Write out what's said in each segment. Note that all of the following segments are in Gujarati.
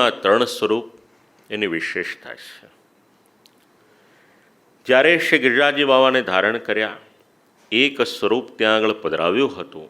વિષ્ણુના ત્રણ સ્વરૂપ એની વિશેષતા છે. જ્યારે શ્રી ગિરિરાજી બાવાને ધારણ કર્યા, એક સ્વરૂપ ત્યાં આગળ પધરાવ્યું હતું.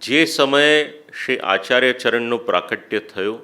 જે સમયે શ્રી આચાર્ય ચરણનું પ્રાકટ્ય થયું,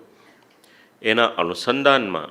એના અનુસંધાનમાં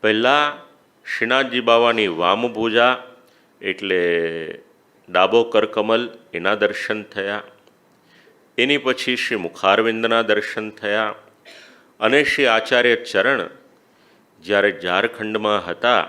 પહેલાં શ્રીનાથજી બાવાની વામભૂજા એટલે ડાબો કરકમલ એના દર્શન થયા. એની પછી શ્રી મુખારવિંદના દર્શન થયા. અને શ્રી આચાર્ય ચરણ જ્યારે ઝારખંડમાં હતા,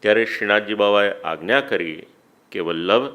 ત્યારે શ્રીનાથજી બાબાએ આજ્ઞા કરી કે, વલ્લભ,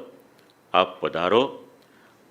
આપ પધારો,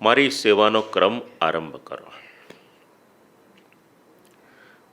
મારી સેવાનો ક્રમ આરંભ કરો.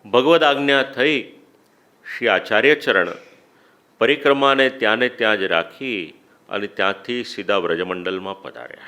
ભગવદ આજ્ઞા થઈ શ્રી આચાર્ય ચરણ પરિક્રમાને ત્યાંને ત્યાં જ રાખી અને ત્યાંથી સીધા વ્રજમંડલમાં પધાર્યા.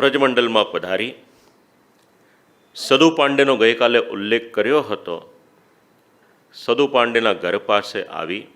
વ્રજમંડલમાં પધારી સદુ પાંડેનો ગઈકાલે ઉલ્લેખ કર્યો હતો. સદુ પાંડેના ઘર પાસે આવી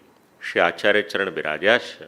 શ્રી આચાર્ય ચરણ બિરાજ્યા છે.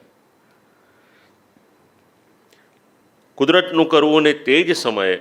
કુદરતનું કરવું ને તે જ સમયે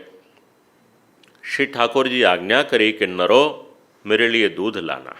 શ્રી ઠાકોરજી આજ્ઞા કરી કે નરો મેરે લીએ દૂધ લાના.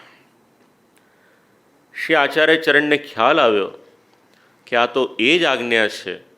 શ્રી આચાર્ય ચરણને ખ્યાલ આવ્યો કે આ તો એ જ આજ્ઞા છે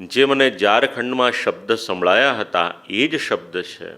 જે મને ઝારખંડમાં શબ્દ સંભળાયા હતા, એ જ શબ્દ છે.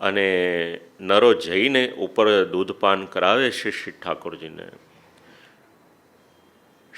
અને નરો જઈને ઉપર દૂધપાન કરાવે છે શ્રી ઠાકોરજીને.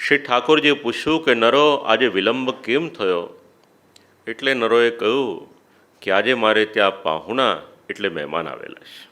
શ્રી ઠાકોરજીએ પૂછ્યું કે, નરો, આજે વિલંબ કેમ થયો? એટલે નરોએ કહ્યું કે, આજે મારે ત્યાં પાહુણા એટલે મહેમાન આવેલા છે.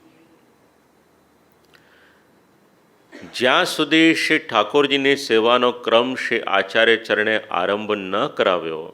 જ્યાં સુધી શ્રી ઠાકોરજીની સેવાનો ક્રમ શ્રી આચાર્ય ચરણે આરંભ ન કરાવ્યો,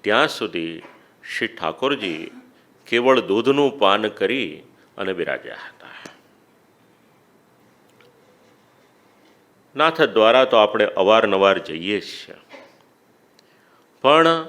ત્યાં સુધી શ્રી ઠાકોરજી કેવળ દૂધનું પાન કરી અને બિરાજ્યા હતા. નાથ દ્વારા તો આપણે અવારનવાર જઈએ છીએ. પણ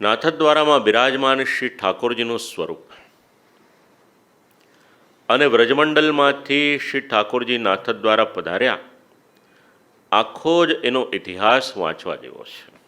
નાથદ્વારામાં બિરાજમાન શ્રી ઠાકોરજીનું સ્વરૂપ અને વ્રજમંડલમાંથી શ્રી ઠાકોરજી નાથ દ્વારા પધાર્યા. આખો જ એનો ઇતિહાસ વાંચવા જેવો છે.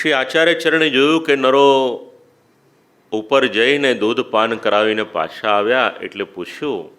શ્રી આચાર્ય ચરણે જોયું કે નરો ઉપર જઈને દૂધ પાન કરાવીને પાછા આવ્યા એટલે પૂછ્યું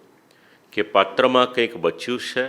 કે પાત્રમાં કંઈક બચ્યું છે?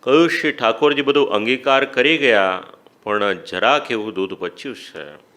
કહ્યું, શ્રી ઠાકોરજી બધું અંગીકાર કરી ગયા, પણ જરાક એવું દૂધ બચ્યું છે.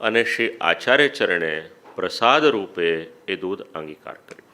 અને શ્રી આચાર્ય ચરણે પ્રસાદ રૂપે એ દૂધ અંગીકાર કર્યું.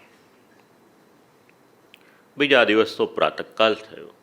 બીજા દિવસનો પ્રાતકાલ થયો.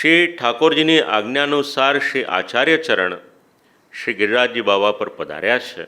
શ્રી ઠાકોરજીની આજ્ઞાનુસાર શ્રી આચાર્ય ચરણ શ્રી ગિરિરાજજી બાવા પર પધાર્યા છે.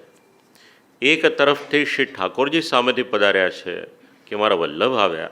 એક તરફથી શ્રી ઠાકોરજી સામેથી પધાર્યા છે કે મારા વલ્લભ આવ્યા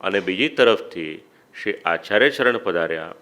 અને બીજી તરફથી શ્રી આચાર્ય ચરણ પધાર્યા.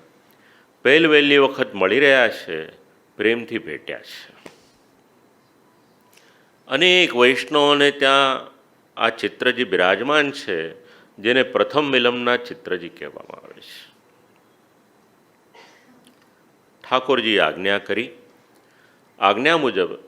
પહેલ વહેલી વખત મળી રહ્યા છે પ્રેમથી ભેટ્યા છે. અનેક વૈષ્ણવોને ત્યાં આ ચિત્રજી બિરાજમાન છે, જેને પ્રથમ મિલમના ચિત્રજી કહેવામાં આવે છે. ઠાકોરજી આજ્ઞા કરી. આજ્ઞા મુજબ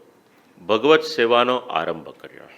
ભગવત સેવાનો આરંભ કર્યો.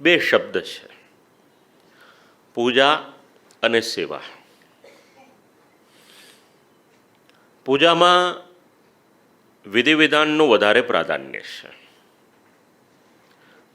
બે શબ્દ છે. પૂજા અને સેવા. પૂજામાં વિધિ વિધાનનું વધારે પ્રાધાન્ય છે.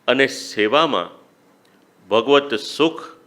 અને સેવામાં ભગવત સુખ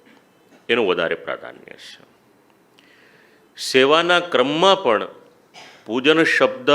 એનું વધારે પ્રાધાન્ય છે. સેવાના ક્રમમાં પણ પૂજન શબ્દ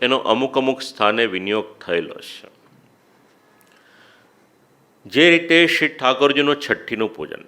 એનો અમુક અમુક સ્થાને વિનિયોગ થયેલો છે. જે રીતે શ્રી ઠાકોરજીનું છઠ્ઠીનું પૂજન.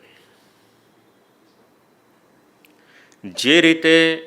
જે રીતે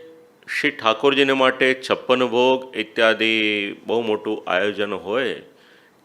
શ્રી ઠાકોરજીને માટે છપ્પન ભોગ ઇત્યાદિ બહુ મોટું આયોજન હોય,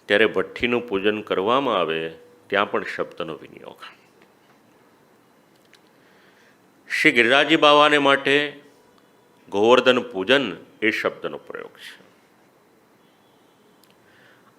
ત્યારે ભઠ્ઠીનું પૂજન કરવામાં આવે, ત્યાં પણ શબ્દનો વિનિયોગ. શ્રી ગિરિરાજી બાવાને માટે ગોવર્ધન પૂજન એ શબ્દનો પ્રયોગ છે.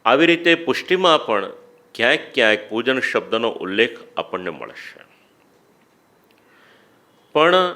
આવી રીતે પુષ્ટિમાં પણ ક્યાંક ક્યાંક પૂજન શબ્દનો ઉલ્લેખ આપણને મળશે. પણ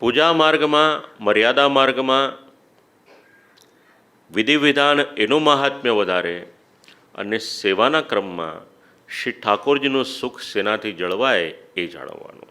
પૂજા માર્ગમાં, મર્યાદા માર્ગમાં વિધિ વિધાન એનું મહાત્મ્ય વધારે અને સેવાના ક્રમમાં શ્રી ઠાકોરજીનું સુખ સેનાથી જળવાય એ જાળવવાનું.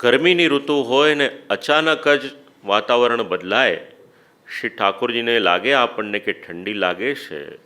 ગરમીની ઋતુ હોય ને અચાનક જ વાતાવરણ બદલાય, શ્રી ઠાકોરજીને લાગે આપણને કે ઠંડી લાગે છે,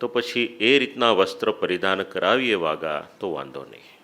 તો પછી એ રીતના વસ્ત્ર પરિધાન કરાવીએ વાગા તો વાંધો નહીં.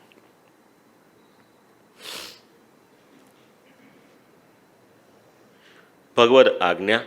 ભગવદ આજ્ઞા,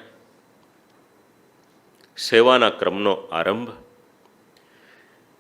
સેવાના ક્રમનો આરંભ.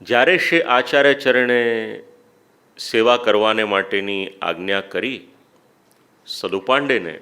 જ્યારે શ્રી આચાર્ય ચરણે સેવા કરવાને માટેની આજ્ઞા કરી, સદુપાંડેને,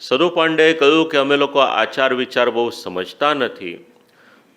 સદુપાંડેએ કહ્યું કે અમે લોકો આચાર વિચાર બહુ સમજતા નથી.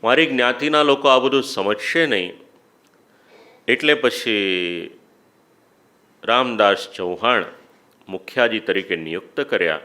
મારી જ્ઞાતિના લોકો આ બધું સમજશે નહીં. એટલે પછી રામદાસ ચૌહાણ મુખ્યાજી તરીકે નિયુક્ત કર્યા.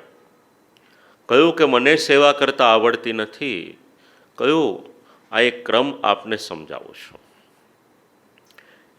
કહ્યું કે મને સેવા કરતાં આવડતી નથી. કહ્યું, આ એક ક્રમ આપને સમજાવું છું.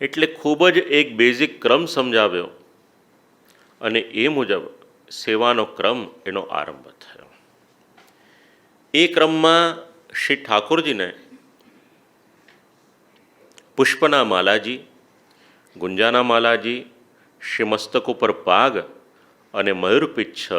એટલે ખૂબ જ એક બેઝિક ક્રમ સમજાવ્યો. અને એ મુજબ સેવાનો ક્રમ એનો આરંભ થયો. એ ક્રમમાં શ્રી ઠાકોરજીને પુષ્પના માલાજી, ગુંજાના માલાજી, શ્રી મસ્તક ઉપર પાગ અને મયુરપિચ્છ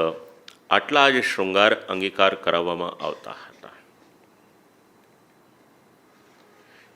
આટલા જ શૃંગાર અંગીકાર કરાવવામાં આવતા હતા.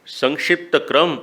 સંક્ષિપ્ત ક્રમ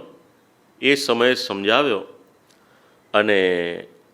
એ સમયે સમજાવ્યો અને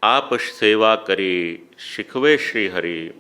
આપ સેવા કરી શીખવે શ્રી હરિ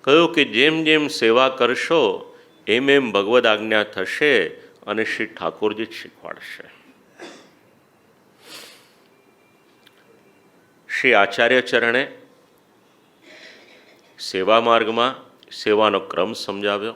કહ્યું કે જેમ જેમ સેવા કરશો, એમ એમ ભગવદ આજ્ઞા થશે અને શ્રી ઠાકોરજી જ શીખવાડશે. શ્રી આચાર્ય ચરણે સેવા માર્ગમાં સેવાનો ક્રમ સમજાવ્યો.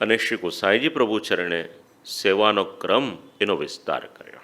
અને શ્રી ગોસાઈજી પ્રભુ ચરણે સેવાનો ક્રમ એનો વિસ્તાર કર્યો.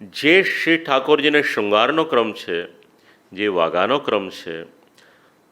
જે શ્રી ઠાકોરજીને શૃંગારનો ક્રમ છે, જે વાઘાનો ક્રમ છે,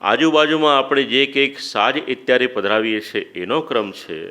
આજુબાજુમાં આપણે જે કંઈક સાજ ઇત્યારે પધરાવીએ છીએ એનો ક્રમ છે,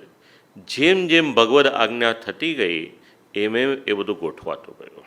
જેમ જેમ ભગવદ આજ્ઞા થતી ગઈ, એમ એમ એ બધું ગોઠવાતું ગયું.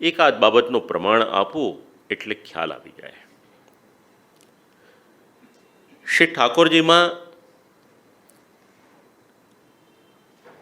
એકાદ બાબતનું પ્રમાણ આપવું એટલે ખ્યાલ આવી જાય. શ્રી ઠાકોરજીમાં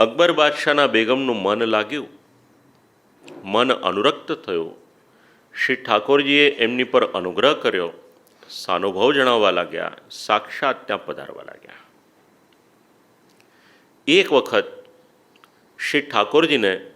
અકબર બાદશાહના બેગમનું મન લાગ્યું. મન અનુરક્ત થયું. શ્રી ઠાકોરજીએ એમની પર અનુગ્રહ કર્યો. સાનુભવ જણાવવા લાગ્યા, સાક્ષાત ત્યાં પધારવા લાગ્યા. એક વખત શ્રી ઠાકોરજીને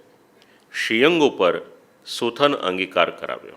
શિયંગ ઉપર સુથન અંગીકાર કરાવ્યો.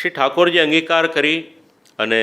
શ્રી ઠાકોરજી અંગીકાર કરી અને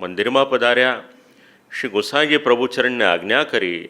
મંદિરમાં પધાર્યા. શ્રી ગોસાઈજી પ્રભુચરણને આજ્ઞા કરી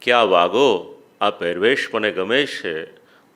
કે આ વાઘો, આ પહેરવેશ મને ગમે છે,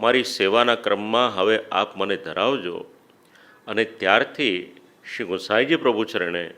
મારી સેવાના ક્રમમાં હવે આપ મને ધરાવજો. અને ત્યારથી શ્રી ગોસાઈજી પ્રભુચરણે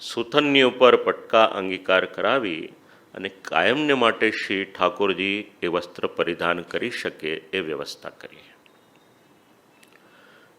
સુથનની ઉપર પટકા અંગીકાર કરાવી અને કાયમને માટે શ્રી ઠાકોરજી એ વસ્ત્ર પરિધાન કરી શકે એ વ્યવસ્થા કરી.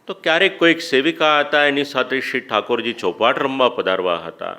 તો ક્યારેક કોઈક સેવિકા હતા, એની સાથે શ્રી ઠાકોરજી ચોપાટ રમવા પધારવા હતા.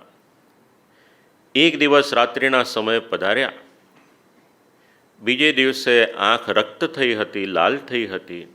એક દિવસ રાત્રિના સમયે પધાર્યા. બીજે દિવસે આંખ રક્ત થઈ હતી, લાલ થઈ હતી.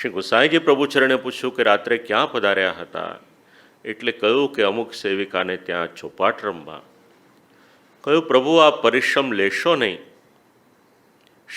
શ્રી ગુસાઈજી પ્રભુચરણે પૂછ્યું કે રાત્રે ક્યાં પધાર્યા હતા? એટલે કહ્યું કે અમુક સેવિકાને ત્યાં ચોપાટ રમવા. કહ્યું, પ્રભુ, આ પરિશ્રમ લેશો નહીં.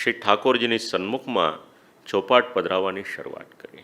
શ્રી ઠાકોરજીની સન્મુખમાં ચોપાટ પધરાવવાની શરૂઆત કરી.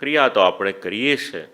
ક્રિયા તો આપણે કરીએ છીએ.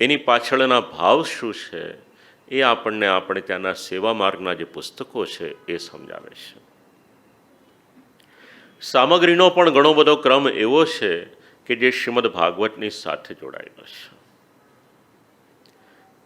એની પાછળના ભાવ શું છે? એ આપણને આપણે ત્યાંના સેવા માર્ગના જે પુસ્તકો છે એ સમજાવે છે. સામગ્રીનો પણ ઘણો બધો ક્રમ એવો છે કે જે શ્રીમદ ભાગવતની સાથે જોડાયેલો છે.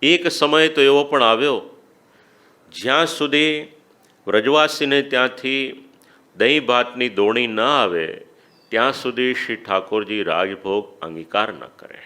એક સમય તો એવો પણ આવ્યો, જ્યાં સુધી વ્રજવાસીને ત્યાંથી દહીં ભાતની દોણી ન આવે ત્યાં સુધી શ્રી ઠાકોરજી રાજભોગ અંગીકાર ન કરે.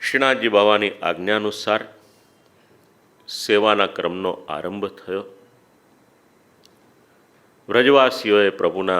શ્રીનાથજી બાવાની આજ્ઞાનુસાર સેવાના ક્રમનો આરંભ થયો. વ્રજવાસીઓએ પ્રભુના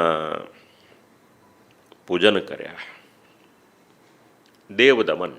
પૂજન કર્યા. દેવદમન.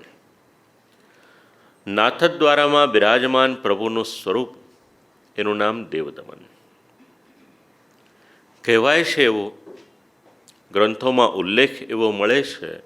નાથદ્વારામાં બિરાજમાન પ્રભુનું સ્વરૂપ એનું નામ દેવદમન. કહેવાય છે એવો? ગ્રંથોમાં ઉલ્લેખ એવો મળે છે,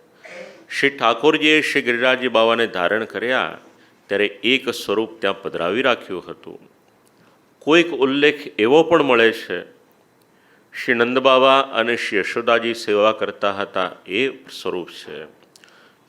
શ્રી ઠાકોરજીએ શ્રી ગિરિરાજી બાવાને ધારણ કર્યા ત્યારે એક સ્વરૂપ ત્યાં પધરાવી રાખ્યું હતું. કોઈક ઉલ્લેખ એવો પણ મળે છે, શ્રી નંદબાબા અને શ્રી યશોદાજી સેવા કરતા હતા એ સ્વરૂપ છે.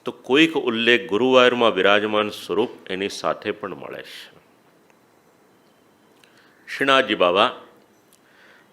તો કોઈક ઉલ્લેખ ગુરુવાયુરમાં વિરાજમાન સ્વરૂપ એની સાથે પણ મળે છે. શ્રીનાથજી બાબા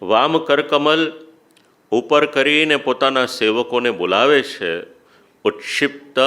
વામ કરકમલ ઉપર કરીને પોતાના સેવકોને બોલાવે છે ઉત્ષિપ્ત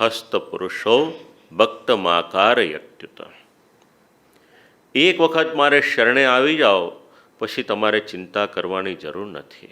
હસ્ત પુરુષો ભક્ત માકાર યક્ત્યુત એક વખત મારે શરણે આવી જાઓ, પછી તમારે ચિંતા કરવાની જરૂર નથી.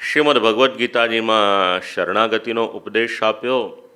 શ્રીમદ ભગવદ્ ગીતાજીમાં શરણાગતિનો ઉપદેશ આપ્યો,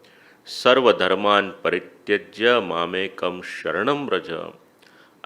સર્વધર્માન પરિત્યજ્ય મામેકમ શરણમ વ્રજ.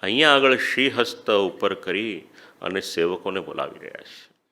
અહીંયા આગળ શ્રીહસ્ત ઉપર કરી અને સેવકોને બોલાવી રહ્યા છે.